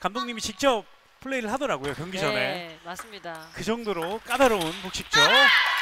감독님이 직접 플레이를 하더라고요 경기 전에 네, 맞습니다. 그 정도로 까다로운 복식죠.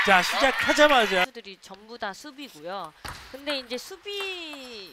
자 시작하자마자 선수들이 전부 다 수비고요. 근데 이제 수비들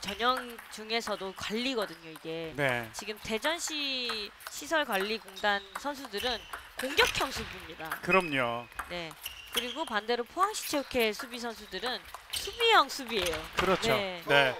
전형 중에서도 관리거든요, 이게. 네 지금 대전시 시설관리공단 선수들은 공격형 수비입니다. 그럼요. 네. 그리고 반대로 포항시 체육회 수비 선수들은 수비형 수비예요. 그렇죠. 네. 네.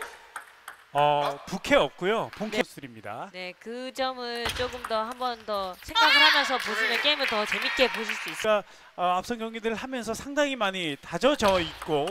어 부캐 없고요. 본캐 수입니다. 네, 그 점을 조금 더 한 번 더 생각을 하면서 보시면 게임을 더 재밌게 보실 수 있어요. 그러니까 어, 앞선 경기들을 하면서 상당히 많이 다져져 있고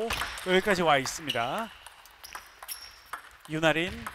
여기까지 와 있습니다. 유나린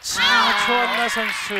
자 조한나 선수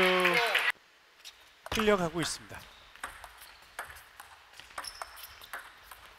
끌려가고 있습니다.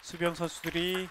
수비형 선수들이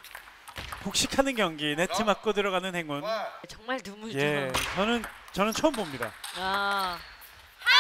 복식하는 경기 네트 맞고 들어가는 행운. 정말 드물죠. 예, 저는 저는 처음 봅니다. 아,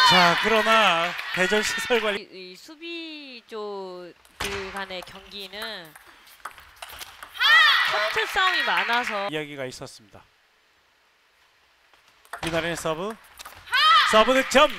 자 그러나 대전 시설 관리 이, 이 수비 쪽들 간의 경기는 커트 싸움이 많아서 이야기가 있었습니다. 이날의 서브 서브 득점.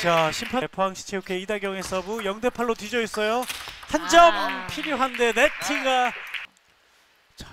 자 심판 포항시 체육회 이다경의 서브 0대 8로 뒤져 있어요. 한점 아. 필요한데 네트가 자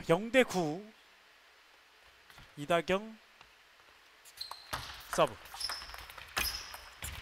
0대 9 이다경 서브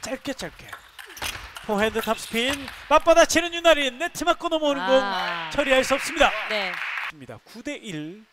짧게 짧게 포핸드 탑스핀 맞받아 치는 윤아린 네트 맞고 넘어오는 공 아, 처리할 수 없습니다. 네. 입니다. 9대 1.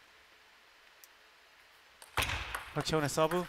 박채원의 서브.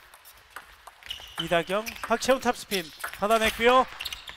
이다경, 박채원 탑스핀 받아냈고요.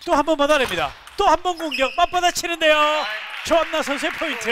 또 한 번 받아냅니다. 또 한 번 공격 맞받아 치는데요. 조안나 선수의 포인트.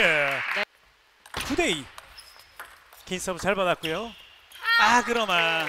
9대 2. 긴 서브 잘 받았고요. 아 그러나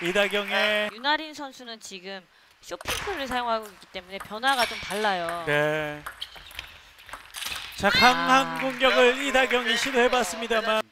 이다경의 윤아린 선수는 지금 쇼핑크를 사용하고 있기 때문에 변화가 좀 달라요. 네. 자 강한 아. 공격을 이다경이 시도해봤습니다만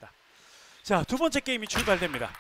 자 두 번째 게임이 출발됩니다.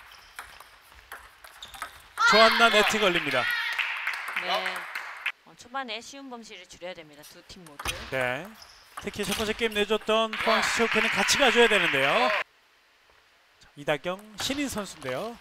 조한나 네트 걸립니다. 네. 어, 초반에 쉬운 범실을 줄여야 됩니다. 두 팀 모두. 네. 특히 첫 번째 게임 내줬던 포항시 체육회는 같이 가줘야 되는데요. 자, 이다경 신인 선수인데요.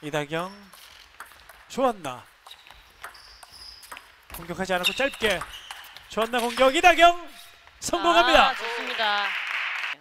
이다경 조한나 공격하지 않았고 짧게 조한나 공격 이다경 성공합니다. 아, 좋습니다.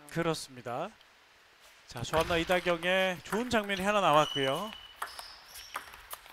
그렇습니다. 자, 조한나 이다경의 좋은 장면이 하나 나왔고요.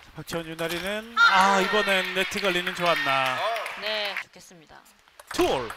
자, 박지원 유나리는 아 이번엔 네트 걸리는 조한나 네, 좋겠습니다. 투올.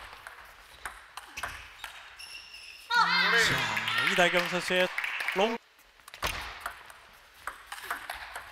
자, 이다경 선수의 롱.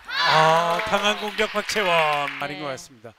아 강한 공격 박채원 말인 것 네. 같습니다.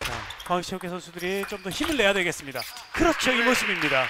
자, 광시혁의 선수들이 좀 더 힘을 내야 되겠습니다. 그렇죠, 이 모습입니다.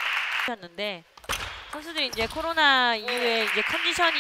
였는데 선수들이 이제 코로나 이후에 이제 컨디션이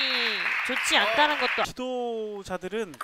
좋지 않다는 것도 지도자들은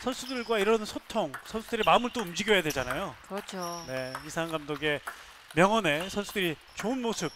선수들과 이런 소통, 선수들의 마음을 또 움직여야 되잖아요. 그렇죠. 네, 이상한 감독의 명언에 선수들이 좋은 모습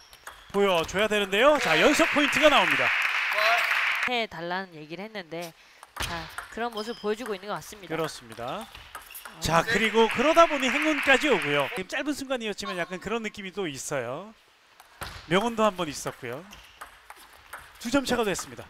보여줘야 되는데요. 자, 연속 포인트가 나옵니다. 해 달라는 얘기를 했는데 자, 그런 모습 보여주고 있는 것 같습니다. 그렇습니다. 어, 자, 그리고 그러다 보니 행운까지 오고요. 짧은 순간이었지만 약간 그런 느낌이 또 있어요. 명언도 한 번 있었고요. 두 점 차가 됐습니다.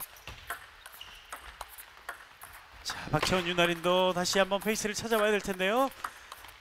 자, 박채원 윤아린도 다시 한번 페이스를 찾아봐야 될 텐데요.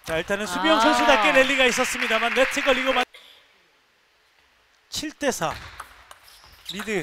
자, 일단은 수비형 아. 선수답게 랠리가 있었습니다만 네트 걸리고 만 7대 4 리드.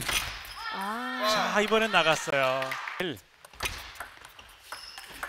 아, 자, 이번엔 나갔어요. 1.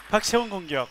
박채원 공격.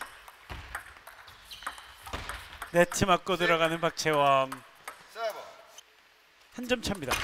네트 맞고 들어가는 박채원. 한 점 차입니다.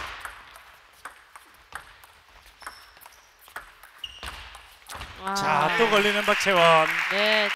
아. 자, 또 걸리는 박채원. 네,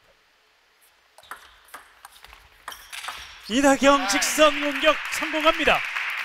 이다경 직선 공격 성공합니다.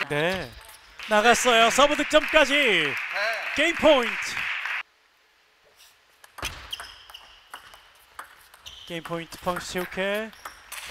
네. 나갔어요. 서브 득점까지. 게임 포인트. 게임 포인트 포항시 체육회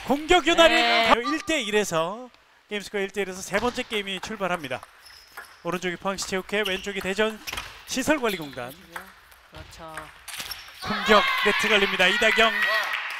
공격 윤아린 네. 1대 1에서 게임 스코어 1대 1에서 세 번째 게임이 출발합니다. 오른쪽이 포항시 체육회, 왼쪽이 대전 시설관리공단. 그렇죠. 공격 네트 걸립니다. 이다경.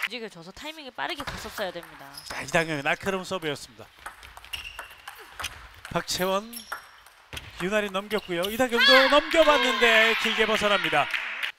움직여 줘서 타이밍이 빠르게 갔었어야 됩니다. 자, 이다경의 날카로운 서브였습니다. 박채원 유나리 넘겼고요. 이다경도 넘겨봤는데 길게 벗어납니다.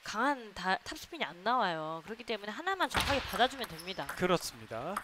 강한 다, 탑스핀이 안 나와요. 그렇기 때문에 하나만 정확하게 받아주면 됩니다. 그렇습니다.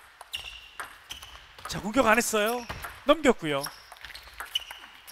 자 공격 안 했어요. 넘겼고요.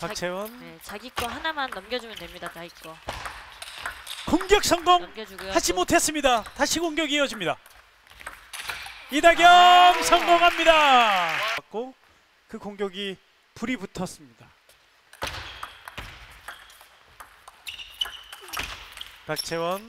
박채원 네, 자기 거 하나만 넘겨주면 됩니다. 자기 거 공격 성공 넘겨주고요. 하지 또 못했습니다. 다시 공격이 이어집니다. 이다경 아. 성공합니다. 맞고 그 공격이 불이 붙었습니다. 박채원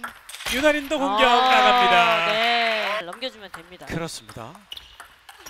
윤아린도 공격 아, 나갑니다. 네, 넘겨주면 됩니다. 그렇습니다.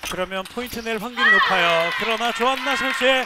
그러면 포인트 낼 확률이 높아요. 그러나 조안나 선수의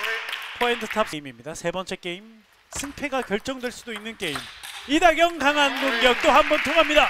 포인트 탑 게임입니다. 세 번째 게임 승패가 결정될 수도 있는 게임. 이다경 강한 공격 또 한 번 통합니다.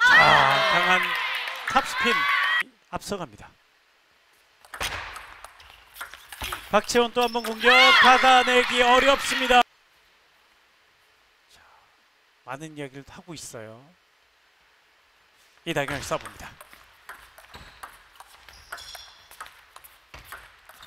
아, 강한 탑스핀 앞서갑니다. 박채원 또 한 번 공격 받아내기 어렵습니다. 자, 많은 이야기를 하고 있어요. 이다경을 써봅니다.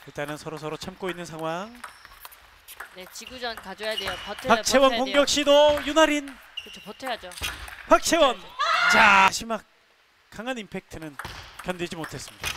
일단은 서로 서로 참고 있는 상황. 네, 지구전 가져야 돼요. 버텨야 박채원 버텨야 공격 시도 유나린 그렇죠, 버텨야죠. 박채원 자 마지막 강한 임팩트는 견디지 못했습니다.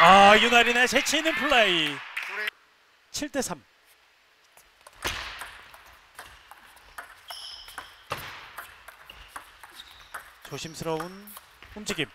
아 유나린의 재치 있는 플레이 7대 3. 조심스러운 움직임.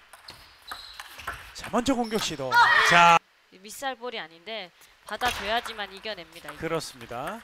자 먼저 공격 시도. 자 밑살볼이 아닌데 받아줘야지만 이겨냅니다. 그렇습니다.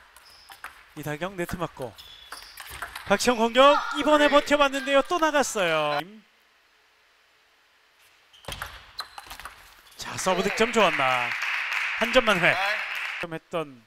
이다경 네트 맞고 박시영 공격 이번에 버텨봤는데요 또 나갔어요. 자 서브 득점 좋았나 한 점만 회. 했던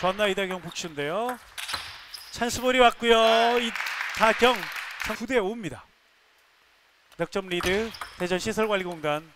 좋았나 이다경 복수인데요. 찬스볼이 왔고요 이다경 9대 5입니다. 넉점 리드 대전 시설관리공단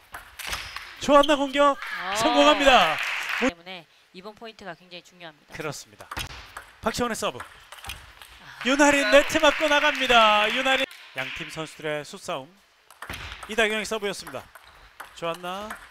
조안나 공격 아, 성공합니다. 때문에 이번 포인트가 굉장히 중요합니다. 그렇습니다. 박채원의 서브. 윤아린 네트 맞고 나갑니다. 윤아린 양팀 선수들의 수싸움. 이다경의 서브였습니다. 조안나?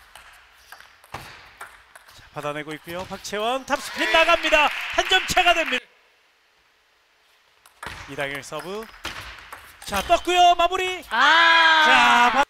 자, 받아내고 있고요. 박채원 탑스핀 나갑니다. 한 점 차가 됩니다. 이다경의 서브. 자 떴고요. 마무리. 아, 자 바...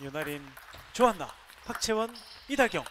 윤아린 조안나 박채원 이다경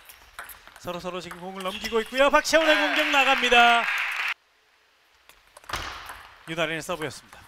서로 서로 지금 공을 넘기고 있고요 박채원의 공격 나갑니다 유나린의 서브였습니다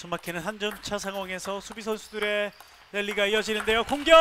숨막히는 한 점 차 상황에서 수비 선수들의 랠리가 이어지는데요 공격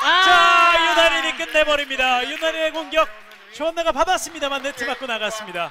아! 자 유나린이 끝내버립니다 유나린의 공격 조한나가 받았습니다만 네트 맞고 나갔습니다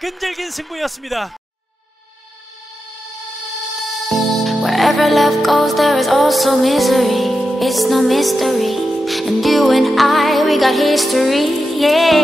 끈질긴 승부였습니다 Wherever love goes, there is also misery. It's no mystery. And you and I, we got history. Yeah.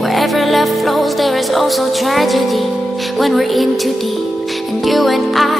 Wherever love flows, there is also tragedy. When we're in too deep. And you and I,